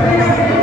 Amen.